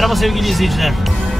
Merhaba sevgili izleyiciler.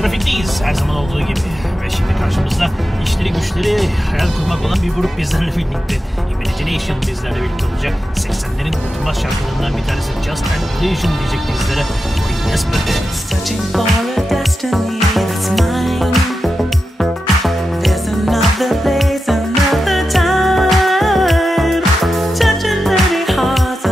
Trafikteyiz her zaman olduğu gibi. Ve şimdi karşımızda işleri güçleri hayal kurmak olan bir grup bizlerle birlikte. Imagination bizlerle birlikte olacak. 80'lerin unutulmaz şarkılarından bir tanesi Just Illusion diyecek bizlere. Queen Yesterday.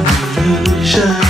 Illusion.